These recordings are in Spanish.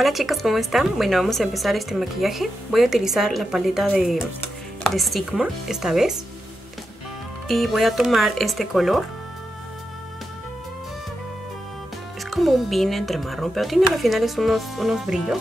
Hola chicas, ¿cómo están? Bueno, vamos a empezar este maquillaje. Voy a utilizar la paleta de, de Sigma esta vez. Y voy a tomar este color. Es como un bean entre marrón, pero tiene al final unos, unos brillos.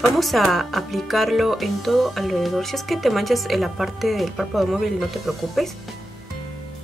Vamos a aplicarlo en todo alrededor. Si es que te manchas en la parte del párpado móvil, no te preocupes.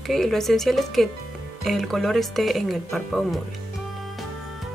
Okay, lo esencial es que el color esté en el párpado móvil.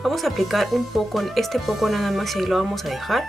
Vamos a aplicar un poco, este poco nada más y ahí lo vamos a dejar.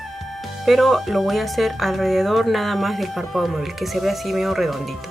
Pero lo voy a hacer alrededor nada más del párpado móvil, que se ve así medio redondito.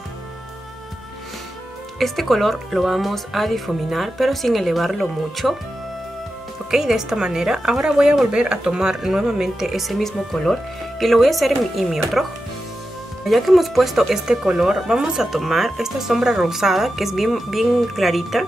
Este color lo vamos a difuminar, pero sin elevarlo mucho. Ok, de esta manera. Ahora voy a volver a tomar nuevamente ese mismo color y lo voy a hacer en mi, en mi otro. Ya que hemos puesto este color, vamos a tomar esta sombra rosada, que es bien, bien clarita.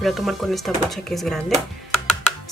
Voy a tomar con esta brocha que es grande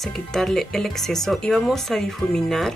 a quitarle el exceso y vamos a difuminar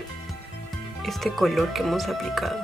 este color que hemos aplicado.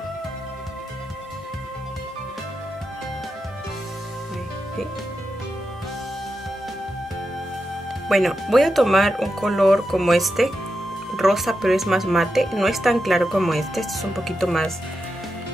Bueno, voy a tomar un color como este, rosa pero es más mate, no es tan claro como este, este es un poquito más,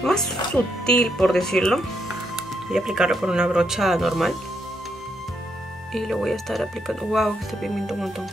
más sutil por decirlo. Voy a aplicarlo con una brocha normal y lo voy a estar aplicando. ¡Wow! Este pigmento un montón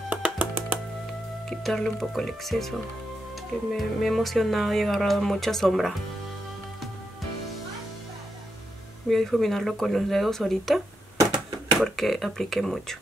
quitarle un poco el exceso que me, he emocionado y he agarrado mucha sombra voy a difuminarlo con los dedos ahorita porque apliqué mucho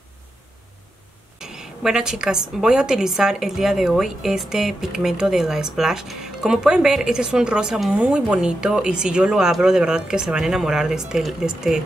bueno chicas, voy a utilizar el día de hoy este pigmento de la Splash. Como pueden ver, este es un rosa muy bonito y si yo lo abro de verdad que se van a enamorar de este, de este,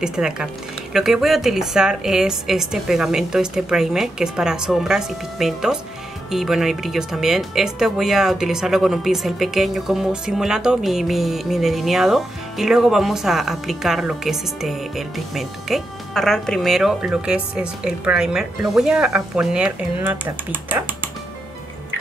este de acá. Lo que voy a utilizar es este pegamento, este primer, que es para sombras y pigmentos y bueno hay brillos también. Este voy a utilizarlo con un pincel pequeño como simulando mi, mi, delineado y luego vamos a aplicar lo que es este el pigmento ok agarrar primero lo que es, es el primer. Lo voy a, poner en una tapita.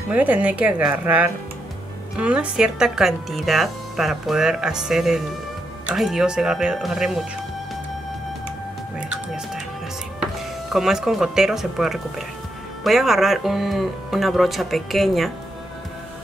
Voy a tener que agarrar una cierta cantidad para poder hacer el ay dios agarré, agarré mucho ya está así. Como es con gotero se puede recuperar. Voy a agarrar una brocha pequeña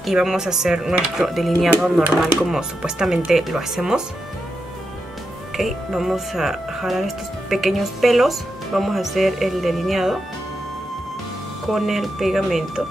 y vamos a hacer nuestro delineado normal como supuestamente lo hacemos. Ok, vamos a jalar estos pequeños pelos. Vamos a hacer el delineado con el pegamento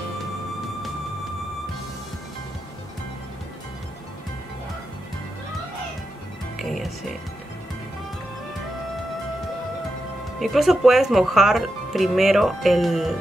incluso puedes mojar primero el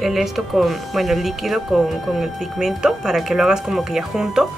el esto con, bueno, el líquido con, el pigmento para que lo hagas como que ya junto.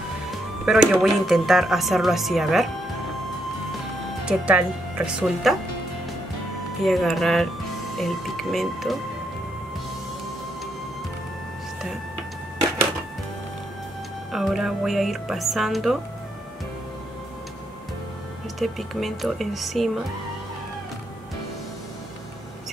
Pero yo voy a intentar hacerlo así, a ver qué tal resulta. Y agarrar el pigmento. Ahora voy a ir pasando este pigmento encima.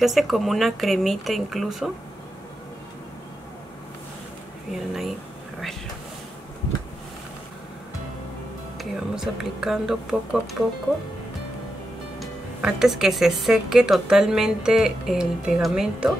Se hace como una cremita incluso. Miren ahí a ver. Que vamos aplicando poco a poco. Antes que se seque totalmente el pegamento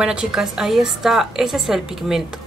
Bueno chicas, ahí está, ese es el pigmento.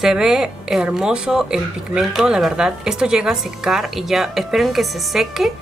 Se ve hermoso el pigmento, la verdad. Esto llega a secar y ya, esperen que se seque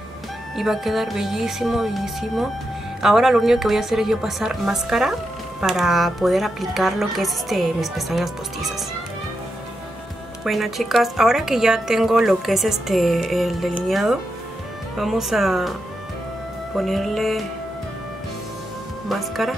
y va a quedar bellísimo, bellísimo. Ahora lo único que voy a hacer es yo pasar máscara para poder aplicar lo que es este mis pestañas postizas. Bueno chicas, ahora que ya tengo lo que es este el delineado, vamos a ponerle máscara.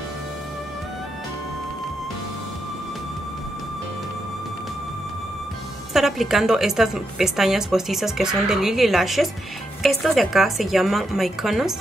Aplicando estas pestañas postizas que son de Lily Lashes. Estas de acá se llaman Mykonos.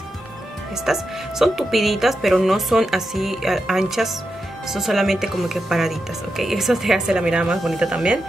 Estas son tupiditas, pero no son así anchas. Son solamente como que paraditas, ¿ok? Eso te hace la mirada más bonita también.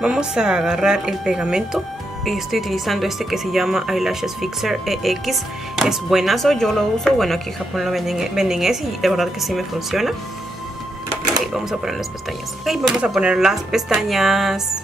Vamos a agarrar el pegamento estoy utilizando este que se llama Eyelashes Fixer EX. Es buenazo, yo lo uso. Bueno, aquí en Japón lo venden, venden ese y de verdad que sí me funciona. Ok, vamos a poner las pestañas. Ok, vamos a poner las pestañas.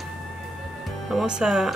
Vamos a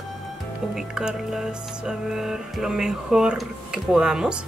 ubicarlas, a ver, lo mejor que podamos.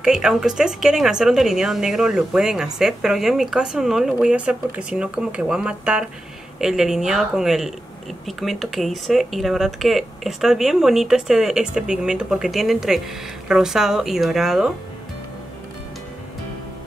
Ok, aunque ustedes quieren hacer un delineado negro, lo pueden hacer. Pero yo en mi caso no lo voy a hacer porque si no como que voy a matar el delineado con el, pigmento que hice. Y la verdad que está bien bonito este, este pigmento porque tiene entre rosado y dorado.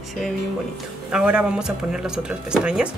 Se ve bien bonito. Ahora vamos a poner las otras pestañas.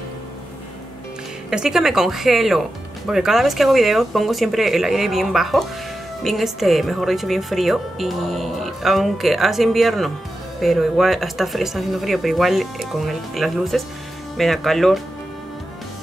Así que me congelo. Porque cada vez que hago video pongo siempre el aire bien bajo bien este, mejor dicho, bien frío y aunque hace invierno, pero igual está, está haciendo frío, pero igual eh, con las luces me da calor.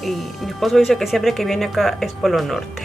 Y mi esposo dice que siempre que viene acá es Polo Norte.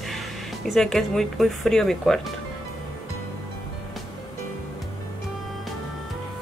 dice que es muy, muy frío mi cuarto.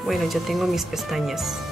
Bueno, ya tengo mis pestañas.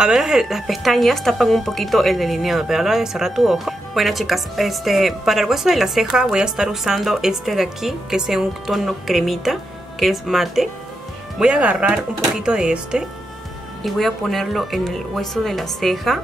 A ver, las pestañas tapan un poquito el delineado, pero a la hora de cerrar tu ojo. Bueno chicas, este, para el hueso de la ceja voy a estar usando este de aquí, que es un tono cremita, que es mate. Voy a agarrar un poquito de este y voy a ponerlo en el hueso de la ceja.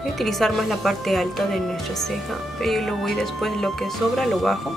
Voy a utilizar más la parte alta de nuestra ceja, pero yo voy después, lo que sobra lo bajo.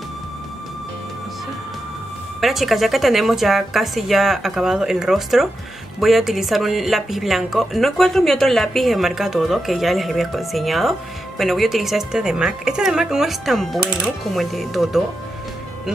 Bueno chicas, ya que tenemos ya casi ya acabado el rostro, voy a utilizar un lápiz blanco. No encuentro mi otro lápiz de marca Todo, que ya les había enseñado. Bueno, voy a utilizar este de MAC. Este de MAC no es tan bueno como el de Dodo.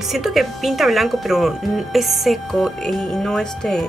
Siento que pinta blanco, pero es seco y no este...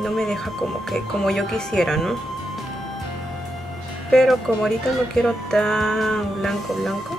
No me deja como que como yo quisiera, ¿no? Pero como ahorita no quiero tan blanco, blanco,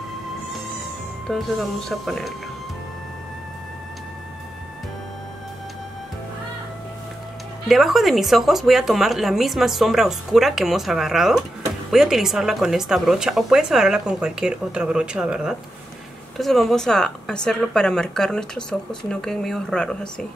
entonces vamos a ponerlo. Debajo de mis ojos voy a tomar la misma sombra oscura que hemos agarrado. Voy a utilizarla con esta brocha o puedes agarrarla con cualquier otra brocha, la verdad. Entonces vamos a hacerlo para marcar nuestros ojos y no queden medio raros así.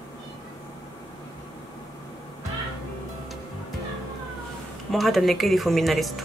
Vamos a tener que difuminar esto.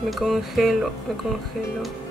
Me congelo, me congelo.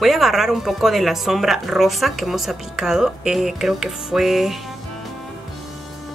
Voy a agarrar un poco de la sombra rosa que hemos aplicado. Eh, creo que fue...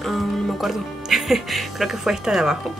Ah, no me acuerdo. creo que fue esta de abajo.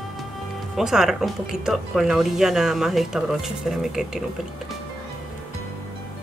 Vamos a agarrar un poquito con la orilla nada más de esta brocha. Espérame que tiene un pelito.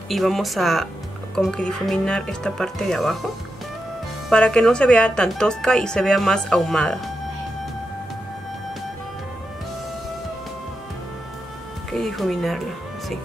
Y vamos a como que difuminar esta parte de abajo. Para que no se vea tan tosca y se vea más ahumada. Que difuminarla, así.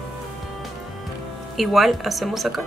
Igual hacemos acá.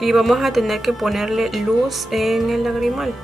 Y vamos a tener que ponerle luz en el lagrimal.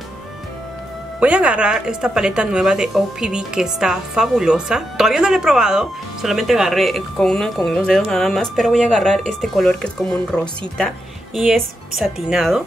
Voy a agarrar esta paleta nueva de OPV que está fabulosa. Todavía no la he probado, solamente agarré con uno con los dedos nada más. Pero voy a agarrar este color que es como un rosita y es satinado.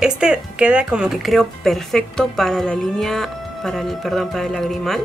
Este queda como que creo perfecto para la línea, para el, perdón, para el lagrimal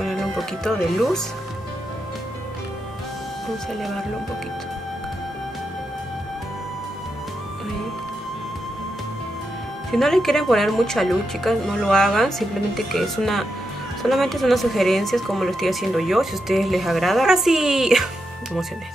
ponerle un poquito de luz. Vamos a elevarlo un poquito. Si no le quieren poner mucha luz, chicas, no lo hagan. Simplemente que es una... Solamente son unas sugerencias como lo estoy haciendo yo. Si a ustedes les agrada. Ahora sí... emocioné,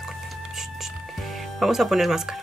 Vamos a poner máscara.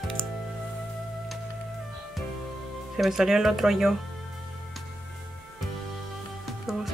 Se me salió el otro yo.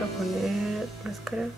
A poner máscara.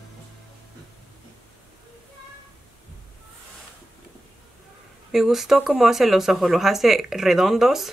Me gustó cómo hace los ojos, los hace redondos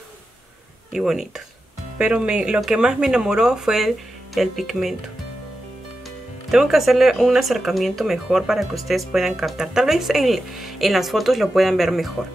y bonitos. Pero lo que más me enamoró fue el, pigmento. Tengo que hacerle un acercamiento mejor para que ustedes puedan captar. Tal vez en, en las fotos lo puedan ver mejor.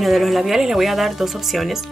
Bueno, de los labiales le voy a dar dos opciones.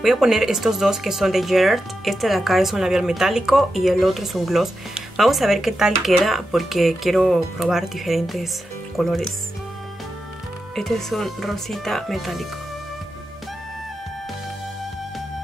Voy a poner estos dos que son de Gerard. Este de acá es un labial metálico y el otro es un gloss. Vamos a ver qué tal queda porque quiero probar diferentes colores. Este es un rosita metálico.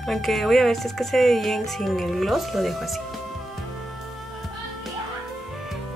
Aunque voy a ver si es que se ve bien sin el gloss, lo dejo así.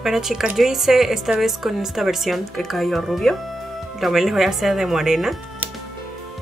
Bueno chicas, yo hice esta vez con esta versión que cayó rubio. También les voy a hacer de morena.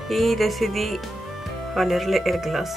Y decidí ponerle el gloss.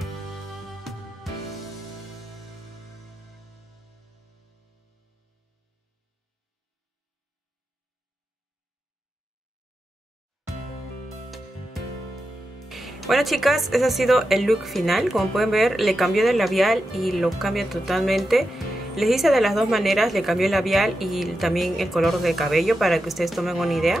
Bueno chicas, ese ha sido el look final. Como pueden ver, le cambié de labial y lo cambia totalmente. Les hice de las dos maneras, le cambié el labial y también el color de cabello para que ustedes tomen una idea.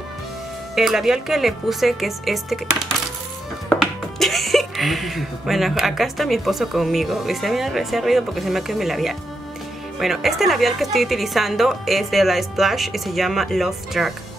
El labial que le puse, que es este que... bueno, acá está mi esposo conmigo y se me ha ruido porque se me ha quedado mi labial. Bueno, este labial que estoy utilizando es de la Splash y se llama Love Track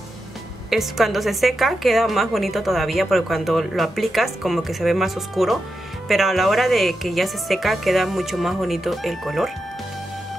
es cuando se seca queda más bonito todavía porque cuando lo aplicas como que se ve más oscuro pero a la hora de que ya se seca queda mucho más bonito el color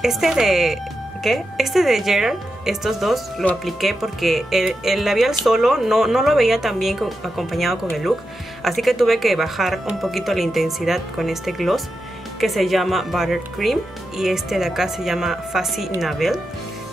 este de ¿qué? este de Gerald estos dos lo apliqué porque el, labial solo no, no lo veía tan bien acompañado con el look así que tuve que bajar un poquito la intensidad con este gloss que se llama Butter Cream y este de acá se llama Fassi Navel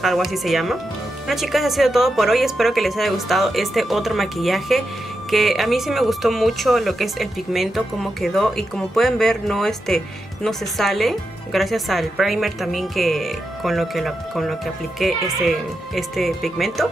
algo así se llama bueno chicas, ha sido todo por hoy. Espero que les haya gustado este otro maquillaje que a mí sí me gustó mucho lo que es el pigmento, cómo quedó y como pueden ver no este no se sale gracias al primer también que con lo que con lo que apliqué este este pigmento.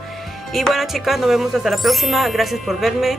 Y bueno chicas, nos vemos hasta la próxima. Gracias por verme.